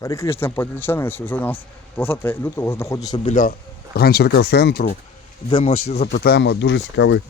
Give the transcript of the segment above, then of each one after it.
Харі Кришна Подільчани, сьогодні у нас 20 лютого знаходиться біля Ганчарка центру, де ми запитаємо дуже цікаві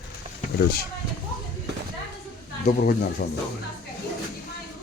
речі. Доброго дня, Олександр.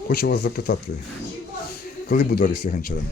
Хочу вас запитати, коли буде Олексій Гончаренко?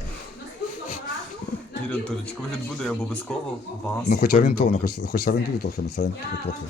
Юрій Анатолійович, коли він буде, я обов'язково вас. Ну хоч орієнтовно, хоч, хоч орієнтуйте трохи, на це трохи.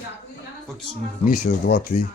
Поки що невідомо. Місяць, два, три,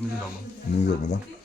Невідомо. невідомо, так?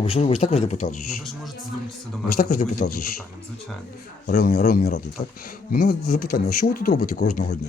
А ви що, ви ж також депутат? же Ну, ж? ви ж можете звернутися до мене. Ви ж також з депутат будь-яким же ж? питанням, Звичайно. Районної, районної ради, так? У мене от запитання, а що ви тут робите кожного дня?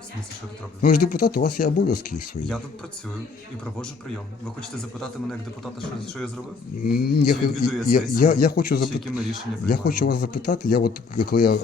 В що тут? Ну ви ж депутат, у вас є обов'язки свої. Я тут працюю і проводжу прийом. Ви хочете запитати мене як депутата, що, що я зробив? М, Я, Чи відвідує я, сесію? я, я хочу Чи запитати. ми рішення Я приймаємо? хочу вас запитати, я от коли я,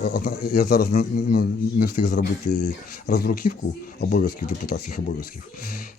я зараз не, ну, не встиг зробити роздруківку обов'язків депутатських обов'язків.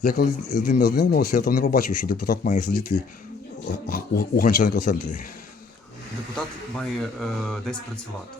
Я коли з ними знайомився, я там не побачив, що депутат має сидіти у, у Гончаренко центрі. Депутат має е, десь працювати.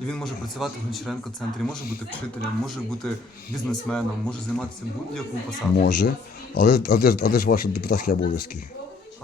І він може працювати в Гончаренко центрі, може бути вчителем, може бути бізнесменом, може займатися будь-яку посаду. Може, але а де, ж- а де ж ваші депутатські обов'язки?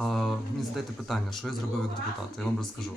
А мені задаєте питання, що я зробив як депутат, я вам розкажу.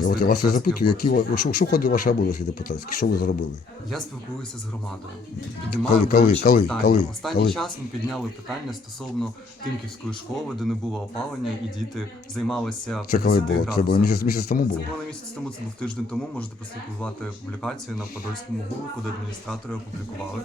Я, от я вас і запитую, які ва- що, що ходить ваші обов'язки депутатські? Що ви зробили? Я спілкуюся з громадою. Піднімаю Коли- коли- болючі коли- питання. коли- Останній коли? час ми підняли питання стосовно Тимківської школи, де не було опалення, і діти займалися Це коли 50 було? Це було місяць, місяць тому Це було? було не місяць тому, це був тиждень тому. Можете прослідкувати публікацію на Подольському вулику, де адміністратори опублікували.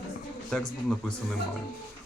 Текст був написаний мною.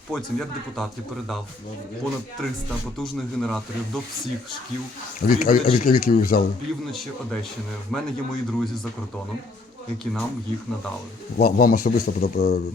Потім, як депутат, я передав понад 300 потужних генераторів до всіх шкіл А від, а, від- а від, а відки ви взяли? півночі Одещини. В мене є мої друзі за кордоном, які нам їх надали. Вам, вам особисто пере-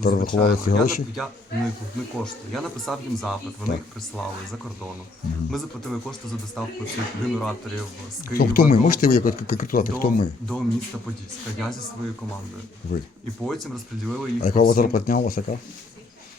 перерахували ці Звичайно. гроші? Я, нап- я не, не кошти. Я написав їм запит, вони їх прислали за кордону. Ми заплатили кошти за доставку цих генераторів з Хто, Києва. хто ми? до- Можете ви якось конкретувати, до, хто ми? до міста Подільська. Я зі своєю командою. Ви. І потім розподілили їх. А яка у вас зарплатня у вас яка?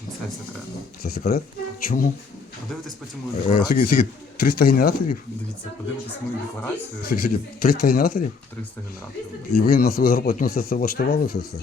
Це секрет. Це секрет? Чому? Подивитись потім мою Е, декларацію. скільки, скільки 300 генераторів? Дивіться, подивитись мою декларацію. Скільки, скільки 300 генераторів? 300 генераторів. І ви на свою зарплатню це, це влаштували все це?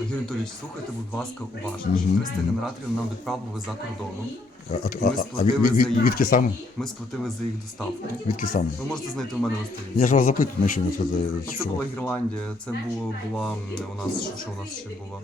Юрій Анатолійович, слухайте, будь ласка, уважно. 300 генераторів нам відправили за кордоном. А, а, Ми а, а сплатили від, від, за їх. відки саме? Ми сплатили за їх доставку. Відки саме? Ви можете знайти у мене на сторінці. Я ж вас запитую, на що не сказати. Ну, Це була Ірландія, це було, була м, у нас, що, що у нас ще було?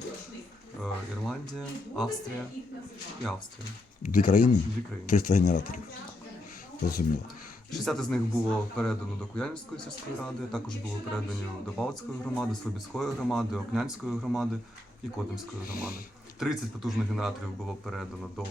Е, Ірландія, Австрія і Австрія. Дві країни? Дві країни. 300 генераторів. Зрозуміло. 60 з них було передано до Куяльницької сільської ради, також було передані до Балтської громади, Слобідської громади, Окнянської громади і Кодимської громади. 30 потужних генераторів було передано до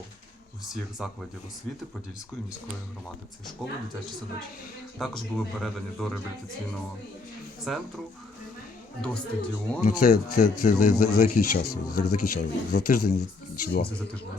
всіх закладів освіти Подільської міської громади. Це школи, дитячі садочки. Також були передані до реабілітаційного центру, до стадіону. Ну це, це, це за, за, за який час? За, за який час? За тиждень чи два? Це за тиждень.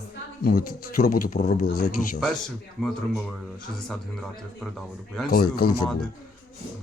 Ну, ви цю роботу проробили за який Ну, час? перший ми отримали 60 генераторів, передали до Коли- коли це громади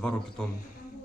два роки тому.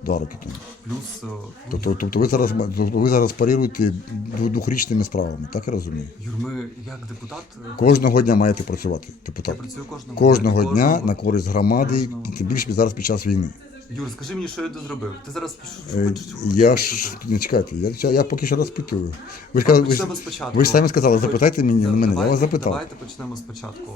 Два роки тому. Плюс е, Тобто, тобто ви зараз тобто ви зараз парируєте дву- двохрічними справами, так я розумію? Юр, ми як депутат е, Кожного дня маєте працювати, я депутат. працюю кожного Кожного дня. дня на користь громади, тим більше зараз під час війни. Юр, скажи мені, що я тут зробив. Ти зараз Е, Я ж не чекайте, я, я поки що розпитую. Ви ж, казали- ви, Почнемо спочатку. ви ж самі сказали, запитайте мені мене. Я Давайте- вас запитав. Давайте почнемо спочатку.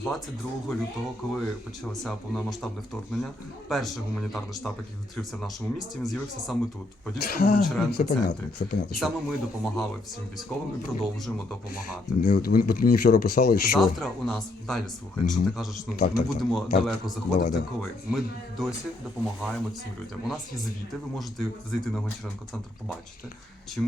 22 лютого, коли почалося повномасштабне вторгнення, перший гуманітарний штаб, який відкрився в нашому місті, він з'явився саме тут, в Подільському Гончаренко це понятно, центрі. це понятно, І що- Саме ми допомагали всім військовим і продовжуємо допомагати. Е, от Ви от мені вчора писали, що Завтра у нас далі слухай, якщо ти кажеш, ну Так, не так, будемо так. далеко заходити. давай, давай. Коли ми досі допомагаємо цим людям. У нас є звіти, ви можете зайти на Гончаренко центр, побачити, чим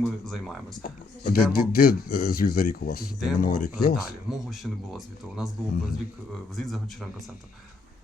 ми займаємося. де, де, де е, звіт за рік у вас? Йдемо рік е, є у вас? далі. Мого ще не було звіту. У нас був звіт, рік звіт за Гончаренко центр.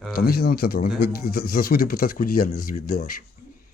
Е, Та центру. Ви, йдемо. ви за- за свою депутатську діяльність звіт, де ваш?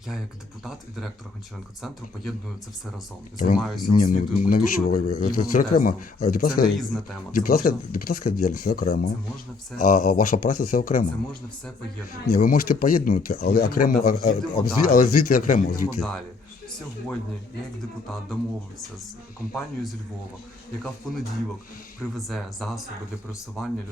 Я як депутат і директор Гончаренко центру поєдную це все разом. Займаюся Ні, ну освітою, навіщо ви? культурою і Це, це окремо. волонтерством. Депутатська, Це не різна тема. Це депутатська, можна- депутатська діяльність це окремо. Це можна все, А, а ваша праця це окремо. це можна все поєднувати. Ні, ви можете поєднувати, але Йдемо окремо, а, далі, а, йдемо а, зві- далі. але звіти окремо Йдемо звіти. далі. Сьогодні я як депутат домовився з компанією з Львова, яка в понеділок привезе засоби для пересування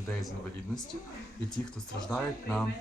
людей з інвалідністю і ті, хто страждають на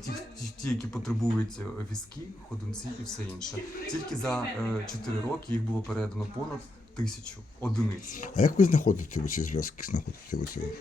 ті, ті, ті, які потребують е, візки, ходунці і все інше. Тільки за чотири 4 роки їх було передано понад тисячу одиниць. А як ви знаходите ці зв'язки? Знаходите ви?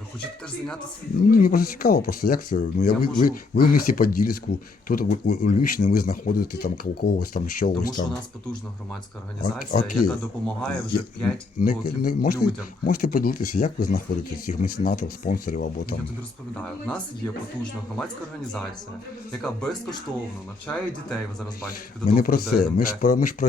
Ви хочете теж зайнятися? Ну, мені просто цікаво, просто як це. Ну, я, Я ви, можу- ви, ви в місті Подільську, тут у, у, у Львівщині ви знаходите там у когось там щось Тому що у там. нас потужна громадська організація, окей. яка допомагає вже Я- 5 не, років не, можете, людям. можете поділитися, як ви знаходите цих меценатів, спонсорів або Я там. тобі розповідаю. У нас є потужна громадська організація, яка безкоштовно навчає дітей. Ви зараз бачите Ми не про це. Ми ж ДНК. про ми ж про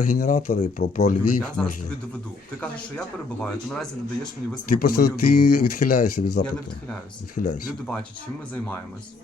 генератори, про, про Львів. Я Ми зараз ж... тобі доведу. Ти кажеш, що я перебуваю, ти наразі не даєш мені висловити Ти просто мою ти думку. відхиляєшся від Я не відхиляюся. Відхиляюся. Люди бачать, чим ми займаємось.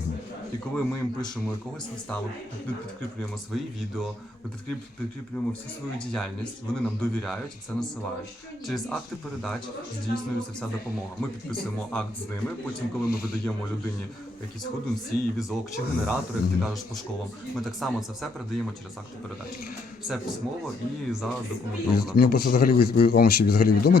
І коли ми їм пишемо якогось листа, ми під- підкріплюємо свої відео, ми підкріп- підкріплюємо всю свою діяльність, вони нам довіряють і це насилають. Через акти передач здійснюється вся допомога. Ми підписуємо акт з ними. Потім, коли ми видаємо людині якісь ходунці, візок чи генератор, як ти кажеш по школам, ми так само це все передаємо через акти передач. Все письмово і І задокументовано. Мені просто взагалі ви- ви- вам ще взагалі відомі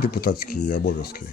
депутатські обов'язки.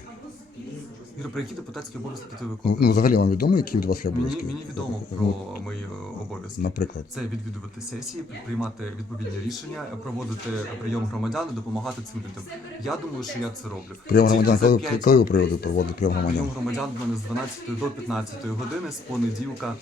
Ігор, про які депутатські обов'язки ти Ну, виконуєш? ну взагалі вам відомо, які від вас є Мені, обов'язки? мені відомо Ну, про мої обов'язки. Наприклад. Це відвідувати сесії, приймати відповідні рішення, проводити прийом громадян, і допомагати цим людям. Я думаю, що я це роблю. Прийом Тільки громадян, за коли, п'ять- коли ви проводите, проводите прийом громадян? Прийом громадян в мене з 12 до 15 години з понеділка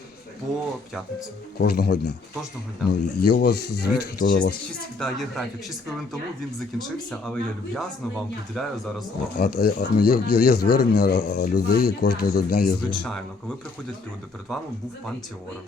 по п'ятницю. Кожного дня. Кожного дня. Ну, є у вас звіт, хто до вас. да, є графік. 6 хвилин тому він закінчився, але я люб'язно вам приділяю зараз слово. А, а, а, ну, є, є, є звернення а, людей, кожного дня є звернення. Звичайно, коли приходять люди, перед вами був пан Тіора.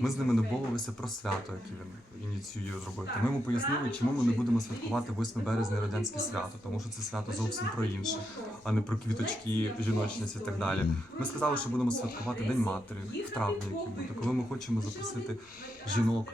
Ми з ними домовилися про свято, яке він ініціює зробити. Ми йому пояснили, чому ми не будемо святкувати 8 березня радянське свято, тому що це свято зовсім про інше, а не про квіточки, жіночність і так далі. Ми сказали, що будемо святкувати День матері в травні, який буде, коли ми хочемо запросити жінок,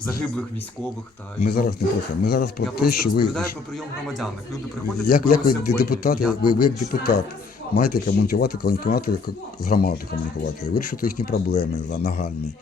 загиблих військових та Ми зараз не про це. Ми зараз про Я те, що ви. розповідаю про прийом громадян. Люди приходять Як, як ви сьогодні, депутат, я- ви, ви як депутат маєте комунікувати, комунікувати з громадою комунікувати, вирішити їхні проблеми за- нагальні.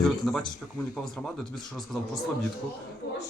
Юра, ти не бачиш, як я комунікував з громадою, тобі що розказав про Слобідку.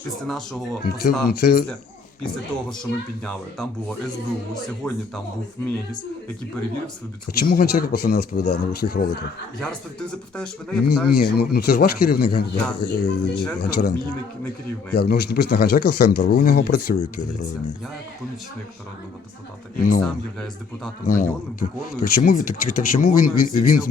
Після нашого Ну, це- поста, ну, це- після, після того, що ми підняли, там було СБУ, сьогодні там був Мегіс, який перевірив Слобідську. А чому Гончаренко про це не розповідає на своїх роликах? Я розповідаю, ти запитаєш мене, я Ні, питаю, ні, що ну, ви ну це ж ваш керівник Гон- Я- е, Гончаренко Гончаренко. мій не, не керівник. Як, ну ж написано Гончаренко центр, ви у нього працюєте, я так Дивіться, розумію. Я як помічник народного депутата, і Ну. сам являюсь депутатом Ну, районним, так- виконую. так чому всі він- ці- так- так чому він- виконую він- всі він- ці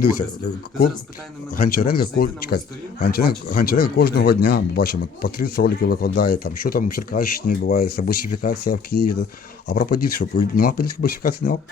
дивіться, обов'язки. Ти ко- зараз питай на мене, Гончаренко, ко- на мою чекайте, сторінку, Гончаренко, Гончаренко кожного дня бачимо по 30 роликів викладає, там, що там в Черкащині відбувається, бусифікація в Києві. А про Поділь, що нема подільської бусифікації, нема?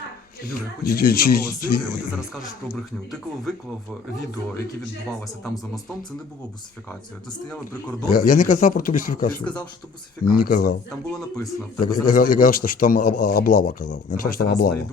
Юра, я хочу Чи- чи- чи- ти зараз кажеш про брехню. Ти коли виклав відео, яке відбувалося там за мостом, це не було бусифікацією. Ти стояли при кордоні. Я, я не казав про ту Ти бусифікацію. сказав, що це бусифікація. Не казав. Там було написано. Я, я, зараз я, казав, що, що там об- облава казав. Я написав, що там облава.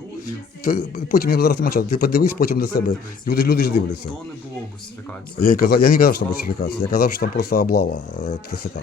То, потім я зараз не мовчав. Ти подивись потім на себе. Люди, люди ж дивляться. То не було бусифікації. Я, й казав, я не казав, що там бусифікація. Я казав, що там просто облава е, ТСК.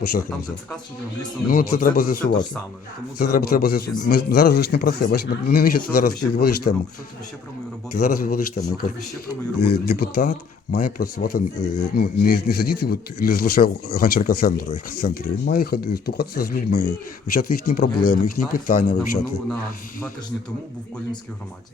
То, що я Там сказав. ТЦК не Ну, було. це треба те з'ясувати. саме. Тому Це треба, треба з'ясувати. Ми зараз ж не про це. Бачиш, не нижче ти зараз відводиш тему. Що тобі ще про мою роботу? Ти зараз відводиш тему. Що кажу, тобі ще про мою е, роботу? Депутат має працювати, е, ну, не, не сидіти от, лише в Гончарка центрі, центрі. Він має ходити, спілкуватися з людьми, вивчати їхні проблеми, їхні Депутат питання на вивчати. мину- На два тижні тому був в Колінській громаді.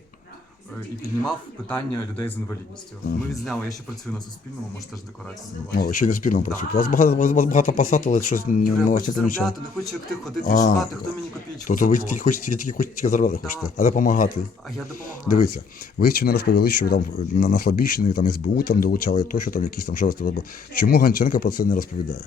І піднімав питання людей з інвалідністю. Ми відзняли, я ще працюю на Суспільному, може теж декорації забувати. О, ще не спільно працюють. У вас багато, у вас багато посад, але щось не Я на хочу не помічає. заробляти, не хочу як ти ходити А, шукати, хто мені копійку Тобто ви тільки хочете, тільки, тільки, хочете тільки заробляти хочете, а допомагати. А я допомагаю. Дивіться, ви ще не розповіли, що ви там на, на Слабіщині, там СБУ там долучали то, що там якісь там що робили. Чому Гончаренко про це не розповідає?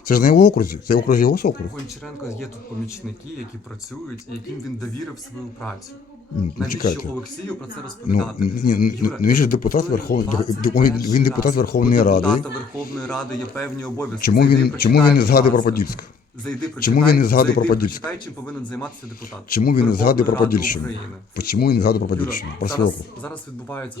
Це ж на його окрузі, це округ його У округ. Гончаренко є тут помічники, які працюють і яким він довірив свою працю. Ну, Навіщо чекайте. Олексію про це Ну, розповідати? ні, Юра, ну, він же депутат Верховної 21 він, він депутат. Верховної Ради. депутата Верховної Ради є певні обов'язки. Чому Зайди, він, чому прочитай, він не згадує про ласка. Подільськ? Зайди, прочитай, Чому він не згадує про зайди, Подільськ? прочитай, чим повинен займатися депутат. Чому він не згадує про Ради Подільщину? України. Чому він не згадує про Юра, Подільщину? Про зараз, зараз відбувається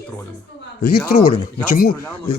тролінг. Який Я- тролінг? Ну я чому? з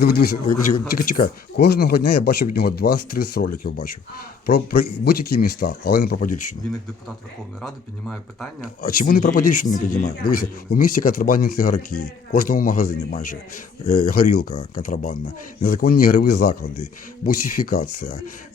чекай, чекай, чекай. Кожного дня я бачу від нього 20-30 роликів бачу. Про, про будь-які міста, але не про Подільщину. Він як депутат Верховної Ради піднімає питання. А чому не про Подільщину не піднімає? України. у місті контрабандні цигарки, в кожному магазині майже, е, горілка контрабандна, незаконні ігрові заклади, бусифікація,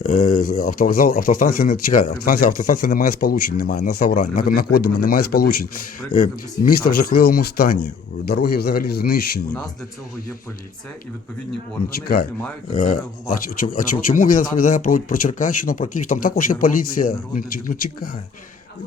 е, автовокзал, автостанція не чекай, автостанція, автостанція не має сполучень, немає, на Саврань, на, на Кодиме немає сполучень. Е, місто в жахливому стані, дороги взагалі знищені. У нас для цього є поліція і відповідні органи, Ну, чекай, які мають е, це а, реагувати. ч- ч- а ч- чому він розповідає про, про Черкащину, про Київ? Там також є поліція. Ну, ну чекай.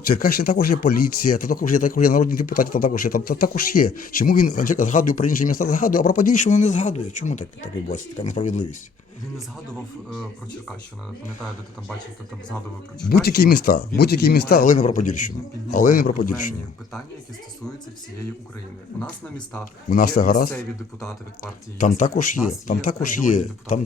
Черкащині також є поліція, та також є також є народні депутати, там також є там та- також є. Чому він згадує про інші міста, згадує, а про Подільщину не згадує? Чому так, так відбувається? Така несправедливість? Він не згадував е, про Черкащину. Я не пам'ятаю, де ти там бачив, хто там згадував про Черкащину. Будь-які міста, Він будь-які піднімає- міста, але не про Подільщину. він піднімає Але не про проблемні Подільщину. Питання, які стосуються всієї України. У нас на містах У нас є все гаразд? місцеві депутати від партії. Там також У є, нас там також районні є, депутати. там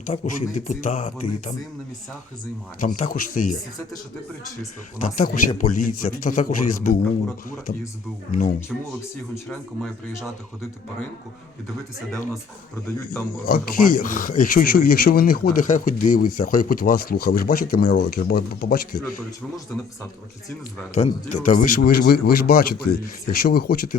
також є Вони цим- депутати, Вони там- цим на місцях і займаються. Там також це є. Все те, що ти перечислив. У Там нас також є поліція, відповідні там також є СБУ, там- і СБУ. Ну. Чому Олексій Гончаренко має приїжджати, ходити по ринку і дивитися, де у нас продають там Окей, якщо, якщо, якщо ви не ходите, хай хоч дивиться, хай хоч вас слухає. Ви ж бачите мої ролики, побачите. Анатолійович, ви можете написати офіційне звернення. та, та ви ж ви ж ви, ви ж бачите, якщо ви хочете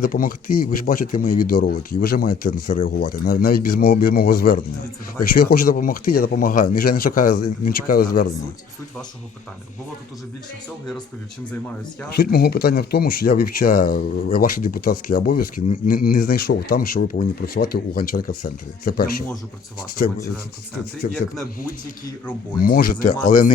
допомогти, ви ж бачите мої відеоролики, і ви вже маєте на це реагувати, нав- навіть без мого без мого звернення. Якщо я хочу допомогти, я допомагаю. Не я не чекаю, не чекаю звернення. Суть, вашого питання. Було тут уже більше всього, я розповів, чим займаюсь я. Суть мого питання в тому, що я вивчаю ваші депутатські обов'язки, не, не знайшов там, що ви повинні працювати у Гончаренка центрі. Це перше. Я можу працювати Це- в Гончаренко центрі, це- це- як на будь-якій роботі. Можете, але не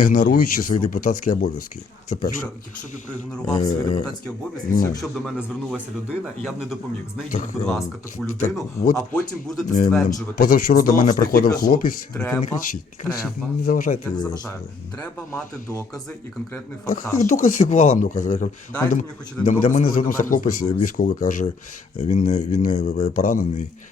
ігноруючи свої депутатські обов'язки. Це перше. Юра, якщо б я проігнорував свої депутатські обов'язки, ну. це якщо б до мене звернулася людина, я б не допоміг. Знайдіть, Так, будь е, ласка, таку людину, от, а потім будете Е, стверджувати. Позавчора до мене приходив хлопець, треба, не кричіть, кричіть, не заважайте. Я не заважаю. Треба мати докази і конкретний. Так, докази валом докази. Я кажу, Дайте до, до, до мене звернувся хлопець, військовий каже, він, він поранений,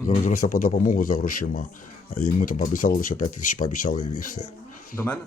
звернувся по допомогу за грошима. Йому там обіцяли лише 5 тисяч, пообіцяли і все. До мене?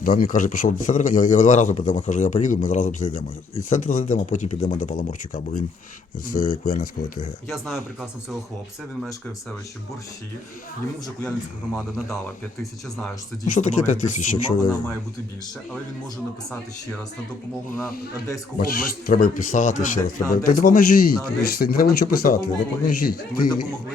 Да, він каже, пішов до центру, я, я два рази підемо, каже, я приїду, ми зразу зайдемо. І в центр зайдемо, а потім підемо до Паламорчука, бо він з Куяльницького ТГ. Я знаю прекрасно цього хлопця. Він мешкає в селищі Борщі. Йому вже Куяльницька громада надала 5 тисяч. Я знаю, що це дійсно що таке маленька 5 тисяч, якщо вона ви- має бути більше, але він може написати ще раз на допомогу на Одеську Бачиш, область. треба й писати ще раз. Треба. Та допоможіть. Ви ж Не треба нічого писати. Допоможіть. Ти,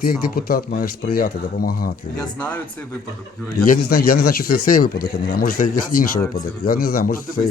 ти як депутат маєш сприяти, допомагати. Я знаю цей випадок, Юра. Я не знаю, я не знаю, чи це цей випадок, я не знаю, може це якийсь інший випадок. Я не знаю, може Ну, це.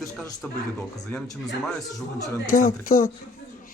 ти, ж кажеш, що тебе є докази. Я нічим не займаюся, живу в Гончаренко Так, центрі. так.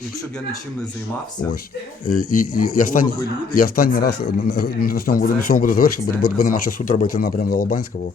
Якщо б я нічим не займався, Ось. І, і, і, і, останній, люди, і останній раз на, на, цьому буде, на цьому буде завершити, бо, бо, бо нема часу, треба йти напряму до Лобанського.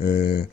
Е,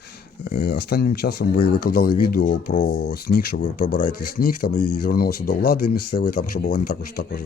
останнім часом ви викладали відео про сніг, що ви прибираєте сніг, там, і звернулися до влади місцевої, там, щоб вони також також.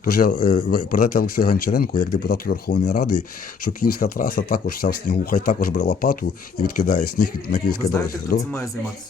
Тож я е, передайте Олексію Гончаренку, як депутату Верховної Ради, що київська траса також вся в снігу, хай також бере лопату і відкидає сніг на київській дорозі. хто Добре? має займатися,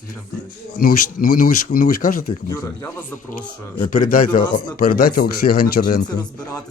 Ну ви ж ну, ну ви ж ну ви ж кажете кому Юра, я вас запрошую. Е, Передайте, передайте Олексію Гончаренку.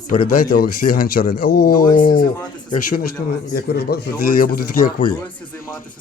Передайте. Олексію Гончаренку. О, якщо спекуляцією. як ви розбираєтеся, то я буду такий, як ви. займатися Е.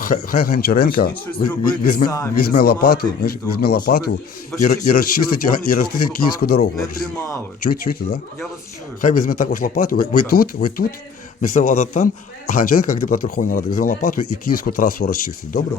Хай, хай Гончаренка робити візьме, візьме лопату, візьме лопату і, і розчистить, і розчистить київську дорогу. Не. Чуєте, чуєте, да? Хай візьме також лопату. Ви, ви тут, ви тут, місцева влада там, а Гончаренко, як депутат Верховної Ради, візьме лопату і київську трасу розчистить. Добре?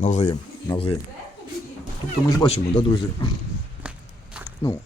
Навзаєм, навзаєм. Тобто ми ж бачимо, да, друзі? Ну,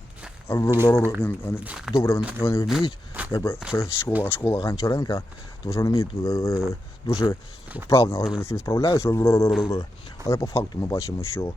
він, вони, добре вони, вміють, якби це школа, школа Ганчаренка, тому що вони вміють е, дуже вправно вони з цим справляються. Але по факту ми бачимо, що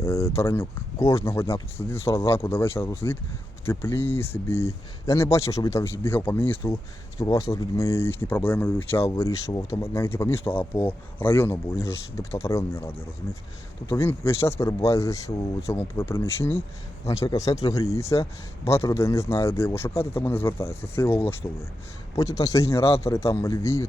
е, Таранюк кожного дня тут сидить, з ранку до вечора тут сидить теплі собі. Я не бачив, щоб він там бігав по місту, спілкувався з людьми, їхні проблеми вивчав, вирішував. Там навіть не по місту, а по району був. Він ж депутат районної ради, розумієте. Тобто він весь час перебуває здесь у цьому приміщенні, ганчарка в центрі гріється. Багато людей не знає, де його шукати, тому не звертається. Це його влаштовує. Потім там всі генератори, там Львів,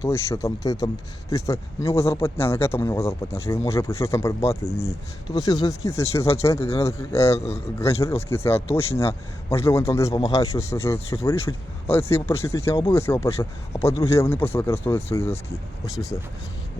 тощо, там, ти, там 300. У нього зарплатня, ну яка там у нього зарплатня, що він може щось там придбати? Ні. Тобто ці зв'язки, це ще Гончаренко, е, це оточення, можливо, вони там десь допомагають щось, щось, щось вирішують. Але це, по-перше, їхні обов'язки, по-перше, а по-друге, вони просто використовують свої зв'язки. Ось і все.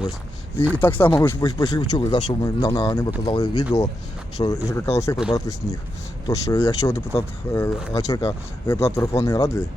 Ось. І, і так само ви ж ви, ж- да, що ми недавно не викладали відео, що закликали всіх прибрати сніг. Тож, е, якщо депутат е, Гачерка депутат Верховної Ради,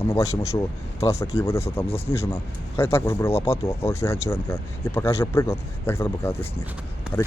а ми бачимо, що траса Київ-Одеса там засніжена, хай також бере лопату Олексій Гончаренка і покаже приклад, як треба катати сніг.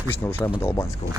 Кришна рушаємо до Албанського.